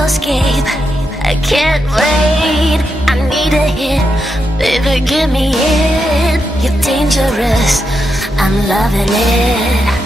escape. I can't wait. I need a hit. Baby, give me it. You're dangerous. I'm loving it.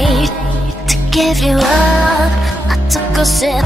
give you up. I took a sip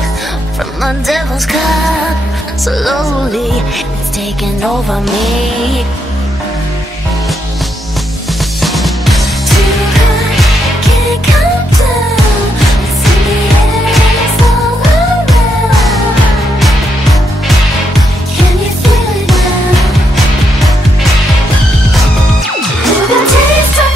from the devil's cup. Slowly, it's taking over me.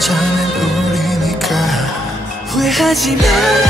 찾아낸 우리니까. 후회하지 마라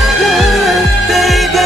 baby.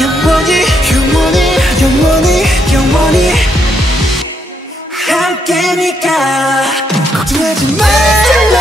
영원히 영원히 영원히 영원히. 함께니까. 걱정하지 말라